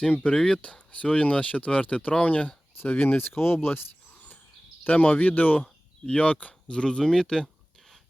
Всім привіт! Сьогодні у нас 4 травня, це Вінницька область. Тема відео як зрозуміти,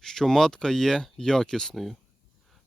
що матка є якісною.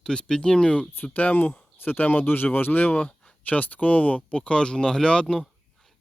Тобто піднімлю цю тему, ця тема дуже важлива. Частково покажу наглядно.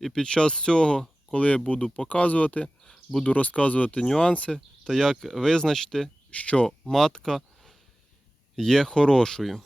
І під час цього, коли я буду показувати, буду розказувати нюанси та як визначити, що матка є хорошою.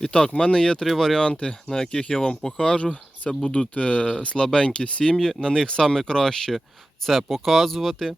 І так, в мене є три варіанти, на яких я вам покажу. Це будуть е, слабенькі сім'ї. На них саме краще це показувати.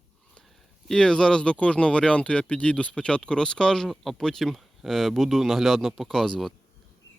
І зараз до кожного варіанту я підійду спочатку розкажу, а потім е, буду наглядно показувати.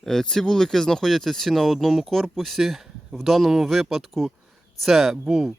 Е, Ці вулики знаходяться всі на одному корпусі. В даному випадку це був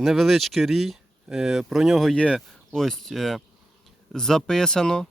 невеличкий рій. Про нього є ось записано.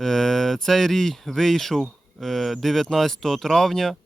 Е, Цей рій вийшов е, 19 травня.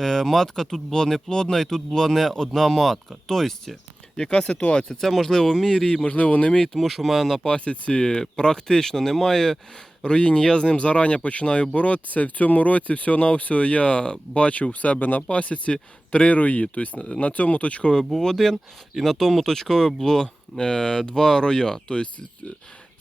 Е, Матка тут була неплодна і тут була не одна матка. Тобто, яка ситуація? Це можливо мій рій, можливо, не мій, тому що в мене на пасіці практично немає роїні. Я з ним зарані починаю боротися. В цьому році всього-навсього я бачив в себе на пасіці три рої. Тобто на цьому точкові був один, і на тому точкові було е, два роя. Тобто,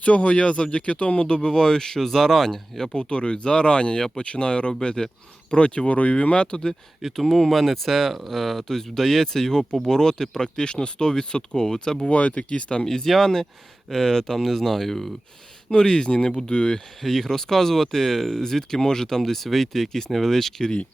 Цього я завдяки тому добиваю, що зарані, я повторюю, зарані я починаю робити противоройові методи, і тому в мене це е, тобто, вдається його побороти практично 100%. Це бувають якісь там ізяни, е, там не знаю, ну різні, не буду їх розказувати, звідки може там десь вийти якийсь невеличкий рій.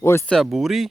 Ось це був рій.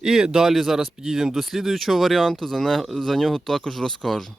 І далі зараз підійдемо до слідуючого варіанту, за, нього також розкажу.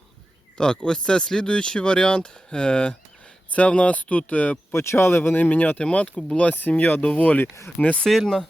Так, ось це слідуючий варіант. Е, Це в нас тут е, почали вони міняти матку, була сім'я доволі несильна.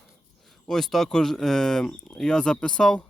Ось також е, я записав.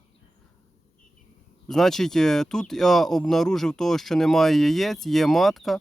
Значить, тут я обнаружив того, що немає яєць, є матка,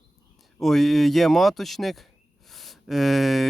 ой, є маточник.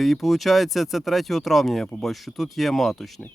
І виходить, це 3 травня я побачив, що тут є маточник.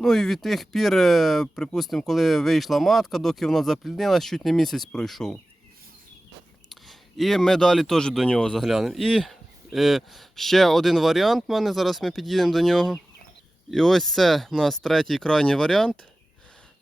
Ну і від тих пір, е, припустимо, коли вийшла матка, доки вона запліднилась, чуть не місяць пройшов. І ми далі теж до нього заглянемо. І е, ще один варіант в мене, зараз ми підійдемо до нього. І ось це у нас третій крайній варіант.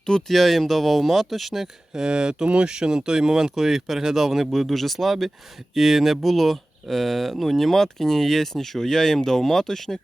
Тут я їм давав маточник, е, тому що на той момент, коли я їх переглядав, вони були дуже слабі і не було е, ну, ні матки, ні яєць, нічого. Я їм дав маточник.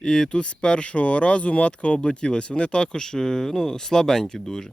І тут з першого разу матка облетілася. Вони також е, ну, слабенькі дуже.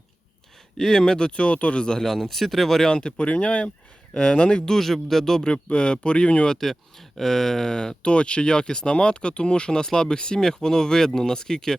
І ми до цього теж заглянемо. Всі три варіанти порівняємо. Е, На них дуже буде добре е, порівнювати е, то, чи якісна матка, тому що на слабих сім'ях воно видно, наскільки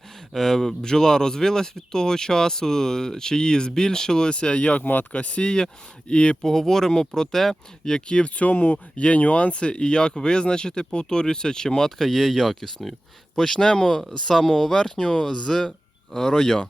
бджола розвилась від того часу, чи її збільшилося, як матка сіє. І поговоримо про те, які в цьому є нюанси і як визначити, повторюся, чи матка є якісною. Почнемо з самого верхнього з роя.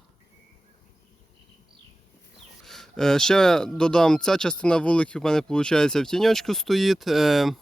Е, Ще додам, ця частина вуликів у мене виходить в тіньочку стоїть. Е,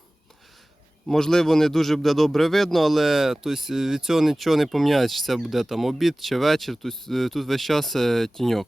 Можливо, не дуже буде добре видно, але тобто, від цього нічого не поміняється, чи це буде там обід чи вечір. Тобто, тут весь час тіньок.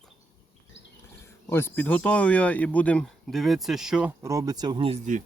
Ось підготовив я і будемо дивитися, що робиться в гнізді.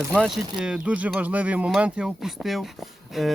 Значить, дуже важливий момент я опустив,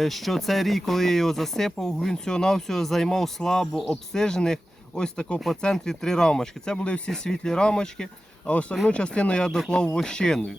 що цей рій, коли я його засипав, він всього-навсього займав слабо обсижених ось тако по центрі три рамочки. Це були всі світлі рамочки, а остальну частину я доклав вощиною.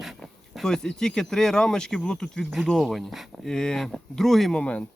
Тобто і тільки три рамочки було тут відбудовані. Е, Другий момент.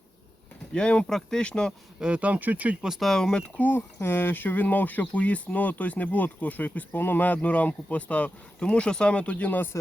Я йому практично е, там чуть-чуть поставив метку, е, щоб він мав що поїсти. Ну, тобто не було такого, що якусь повномедну рамку поставив. Тому що саме тоді у нас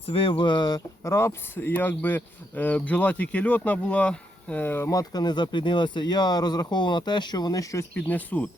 цвив е, рапс, якби е, бджола тільки льотна була, е, матка не запліднилася. Я розраховував на те, що вони щось піднесуть.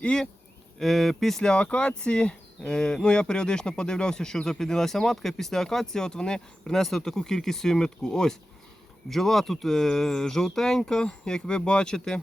І після акації, ну я періодично подивлявся, щоб запліднилася матка. і Після акації от вони принесли таку кількість свою метку. Ось. Бджола тут жовтенька, як ви бачите.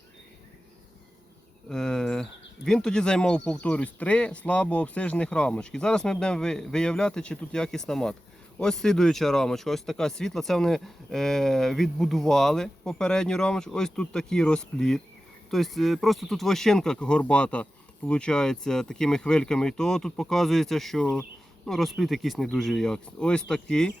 Він тоді займав, повторюсь, три слабо обсижених рамочки. Зараз ми будемо виявляти, чи тут якісна матка. Ось слідуюча рамочка, ось така світла. Це вони е, відбудували попередню рамочку. Ось тут такий розпліт. Тобто, е, просто тут вощинка горбата виходить, такими хвильками, то тут показується, що ну, розпліт якийсь не дуже якісний. Ось такий.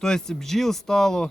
Тобто бджіл стало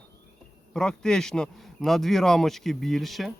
практично на дві рамочки більше.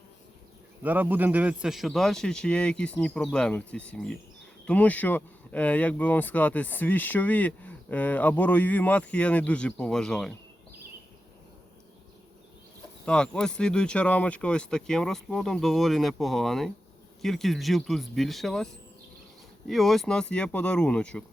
Зараз будемо дивитися, що далі, чи є якісь ні проблеми в цій сім'ї. Тому що, е, як би вам сказати, свіщові е, або роєві матки я не дуже поважаю. Так, ось слідуюча рамочка ось таким розплодом, доволі непоганий. Кількість бджіл тут збільшилась. І ось у нас є подаруночок.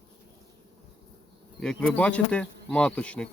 Як ви бачите, маточник.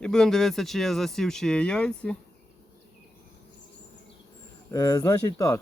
І будемо дивитися, чи є засів, чи є яйці. Е, значить так.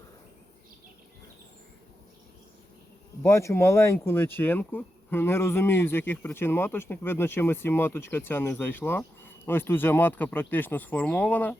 Бачу маленьку личинку. Не розумію, з яких причин маточник. Видно, чимось і маточка ця не зайшла. Ось тут вже матка практично сформована.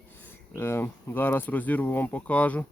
Е, зараз розірву вам покажу.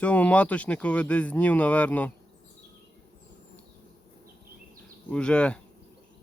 Цьому маточникові десь днів, напевно, уже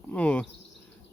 ну,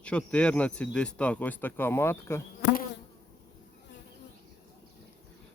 14 десь так. Ось така матка.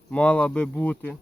Мала би бути.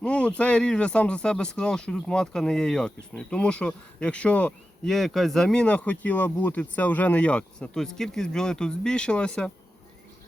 Ну, цей ріж вже сам за себе сказав, що тут матка не є якісною. Тому що якщо є якась заміна хотіла бути, це вже не якісна. Тобто кількість бджоли тут збільшилася.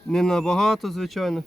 Не набагато, звичайно.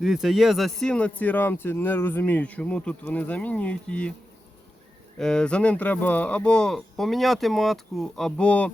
Дивіться, є засів на цій рамці, не розумію, чому тут вони замінюють її. Е, За ним треба або поміняти матку, або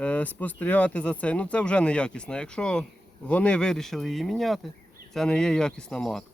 е, спостерігати за цей. Ну це вже не якісно. Якщо вони вирішили її міняти, це не є якісна матка.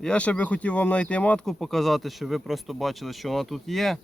Я ще би хотів вам знайти матку показати, щоб ви просто бачили, що вона тут є.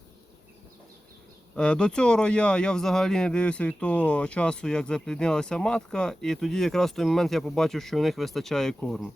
Е, До цього роя я взагалі не дивився від того часу, як запліднилася матка, і тоді якраз в той момент я побачив, що у них вистачає корму.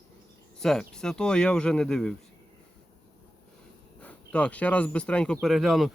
Все, після того я вже не дивився. Так, ще раз бистренько перегляну,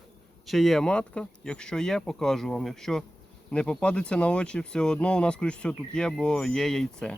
чи є матка. Якщо є, покажу вам. Якщо не попадеться на очі, все одно у нас скоріш все тут є, бо є яйце.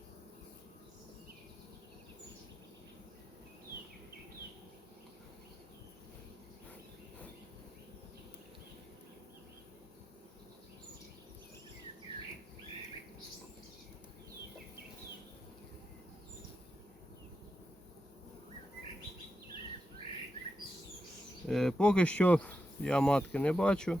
Поки що я матки не бачу.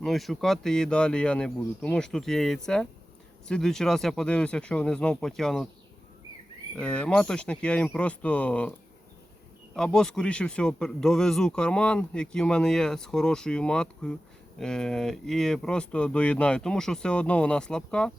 Ну і шукати її далі я не буду. Тому що тут є яйце. Слідуючий раз я подивлюся, якщо вони знов потягнуть е, маточник, я їм просто або, скоріше всього, довезу карман, який у мене є з хорошою маткою. е, І просто доєднаю, тому що все одно вона слабка.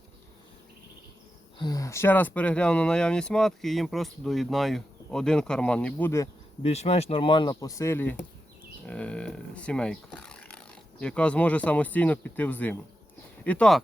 Е, Ще раз перегляну наявність матки і їм просто доєднаю один карман. І буде більш-менш нормальна по силі е, сімейка, яка зможе самостійно піти в зиму. І так,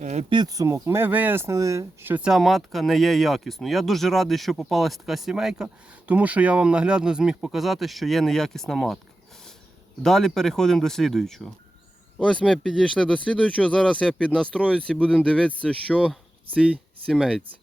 е, підсумок. Ми вияснили, що ця матка не є якісною. Я дуже радий, що попалась така сімейка, тому що я вам наглядно зміг показати, що є неякісна матка. Далі переходимо до слідуючого. Ось ми підійшли до слідуючого. Зараз я піднастроюсь і будемо дивитися, що в цій сімейці.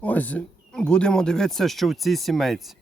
Ось будемо дивитися, що в цій сімейці.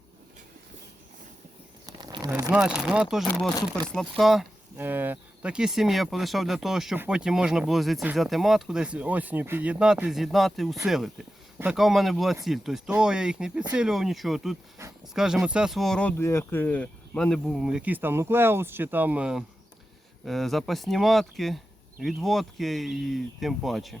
Значить, вона теж була супер слабка. Е, Такі сім'ї я полишав для того, щоб потім можна було звідси взяти матку, десь осінню під'єднати, з'єднати, усилити. Така в мене була ціль. Тобто того я їх не підсилював нічого. Тут, скажімо, це свого роду, як е, в мене був якийсь там нуклеус чи там е, запасні матки, відводки і тим паче.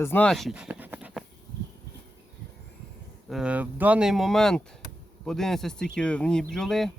Значить, В даний момент подивимося стільки в ній бджоли.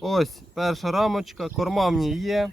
Ось перша рамочка, корма в ній є.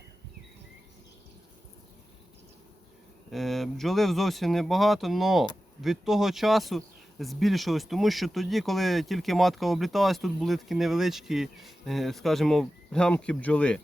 Е, Бджоли зовсім небагато, але від того часу збільшилось, тому що тоді, коли тільки матка обліталась, тут були такі невеличкі, е, скажімо, плямки бджоли.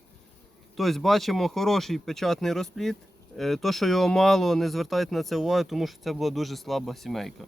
Тобто бачимо хороший печатний розпліт. Е, То, що його мало, не звертайте на це увагу, тому що це була дуже слаба сімейка.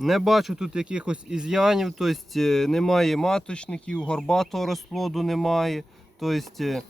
Не бачу тут якихось із'янів, тобто е, немає маточників, горбатого розплоду немає. Тобто, е,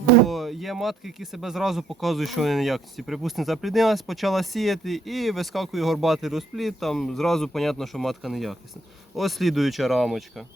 бо є матки, які себе зразу показують, що вони неякісні. Припустимо, запліднилась, почала сіяти і вискакує горбатий розплід, там зразу зрозуміло, що матка неякісна. Ось слідуюча рамочка.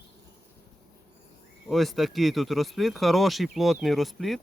Ось такий тут розплід, хороший плотний розплід.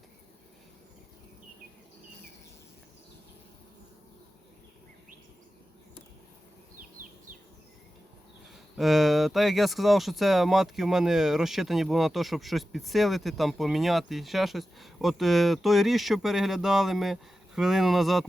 Так як я сказав, що це матки в мене розчитані були на те, щоб щось підсилити, там поміняти ще щось. От е, той ріж, що переглядали ми хвилину назад,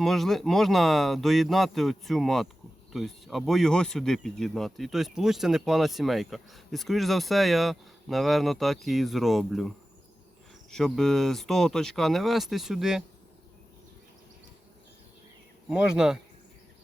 можна доєднати оцю матку. Тобто, або його сюди під'єднати. І тобто вийде непогана сімейка. І скоріш за все, я, напевно, так і зроблю. Щоб е, з того точка не вести сюди, можна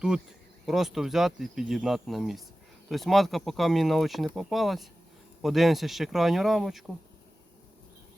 тут просто взяти і під'єднати на місце. Тобто матка поки мені на очі не попалась. Подивимося ще крайню рамочку.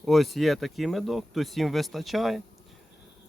Ось є такий медок, тобто їм вистачає.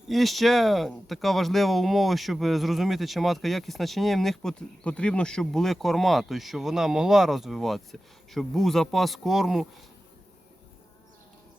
І ще така важлива умова, щоб зрозуміти, чи матка якісна чи ні, в них потрібно, щоб були корма, тобто, щоб вона могла розвиватися, щоб був запас корму.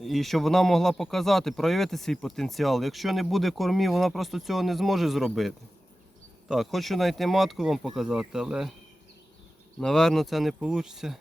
І щоб вона могла показати, проявити свій потенціал. Якщо не буде кормів, вона просто цього не зможе зробити. Так, хочу знайти матку вам показати, але Наверно, це не вийде.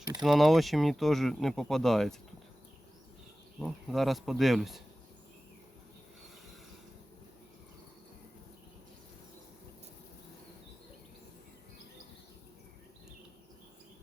Щось вона на очі мені теж не попадається тут. Ну, зараз подивлюсь.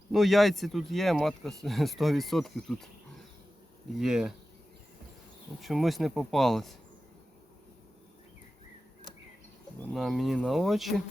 Ну, яйці тут є, матка 100% тут є. Ну, Чомусь не попалась. Вона мені на очі.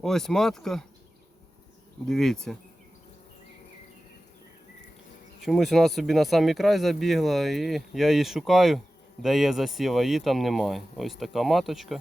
Ось матка. Дивіться. Чомусь вона собі на самий край забігла і я її шукаю, де є засів, а її там немає. Ось така маточка.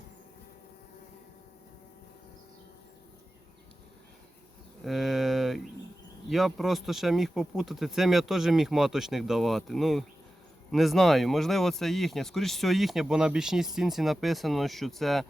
Е, я просто ще міг попутати. Цим я теж міг маточник давати. Ну, не знаю, можливо це їхня. Скоріше всього їхня, бо на бічній стінці написано, що це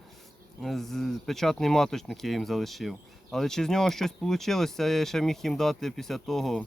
печатний маточник я їм залишив. Але чи з нього щось вийшло, я ще міг їм дати після того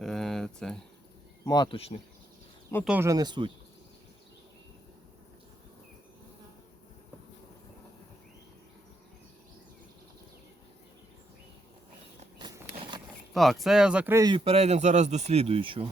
е, це, маточник. Ну то вже не суть. Так, це я закрию і перейдемо зараз до слідуючого.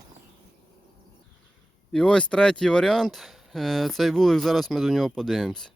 І ось третій варіант. Е, Цей вулик, зараз ми до нього подивимося.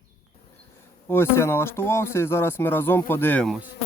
Ось я налаштувався і зараз ми разом подивимось.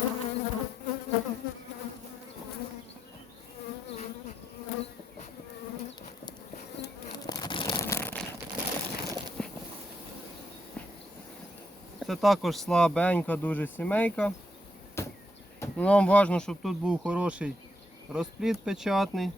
Це також слабенька дуже сімейка. Нам важливо, щоб тут був хороший розплід печатний.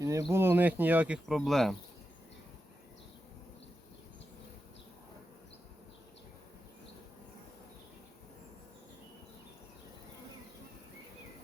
І не було в них ніяких проблем.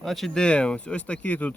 Значить дивимось, ось такий тут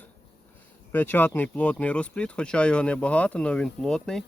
печатний плотний розплід, хоча його небагато, але він плотний.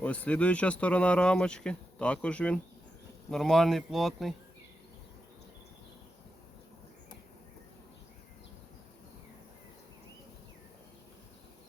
Ось слідуюча сторона рамочки, також він нормальний, плотний.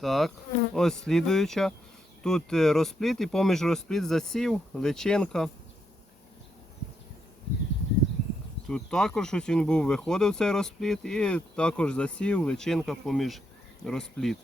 Так, ось слідуюча. Тут е, розплід і поміж розплід засів, личинка. Тут також ось він був, виходив цей розплід і також засів, личинка поміж розплід.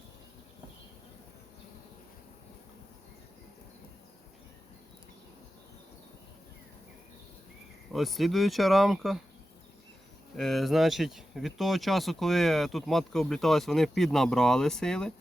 Ось слідуюча рамка. Е, значить, від того часу, коли тут матка обліталась, вони піднабрали сили.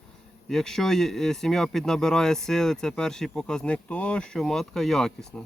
Якщо е, сім'я піднабирає сили, це перший показник того, що матка якісна.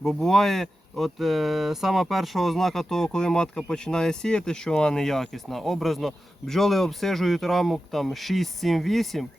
Бо буває, от е, сама перша ознака того, коли матка починає сіяти, що вона неякісна, образно, бджоли обсижують рамок там 6, 7, 8.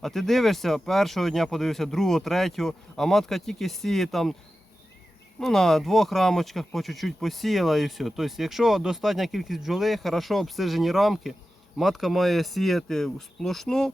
А ти дивишся, першого дня подивився, другого, третього, а матка тільки сіє там Ну, на двох рамочках по чуть-чуть посіяла і все. Тобто, якщо достатня кількість бджоли, хорошо обсижені рамки, матка має сіяти сплошну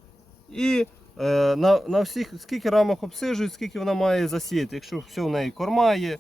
і е, на, на всіх, скільки рамок обсижують, скільки вона має засіяти. Якщо все в неї корма є,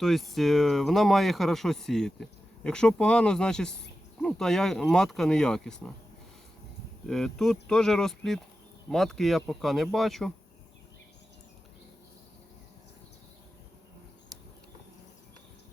тобто е, вона має хорошо сіяти. Якщо погано, значить ну, та я, матка неякісна. Е, тут теж розпліт. Матки я поки не бачу.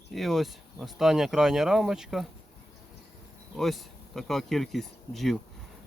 І ось остання крайня рамочка. Ось така кількість бджіл.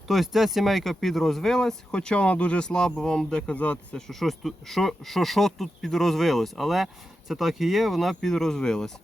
Тобто ця сімейка підрозвилась, хоча вона дуже слабо вам буде казатися, що щось тут, що, що, що тут підрозвилось. Але це так і є, вона підрозвилась.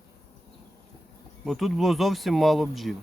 Бо тут було зовсім мало бджіл.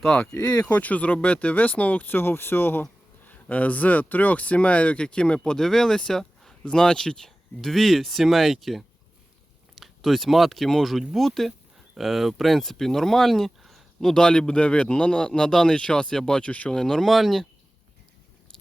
Так, і хочу зробити висновок цього всього. Е, З трьох сімейок, які ми подивилися, значить, дві сімейки, тобто матки можуть бути, е, в принципі, нормальні. Ну, далі буде видно. На, на, даний час я бачу, що вони нормальні.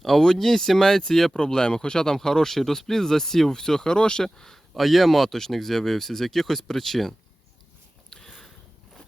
А в одній сімейці є проблеми. Хоча там хороший розпліт, засів, все хороше, а є маточник з'явився з якихось причин.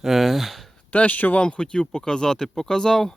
Е, те, що вам хотів показати, показав.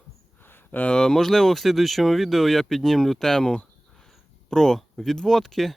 Е, можливо, в слідуючому відео я піднімлю тему про відводки,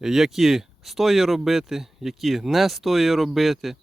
які стоїть робити, які не стоїть робити.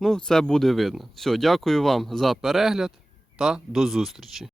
Ну, це буде видно. Все, дякую вам за перегляд та до зустрічі.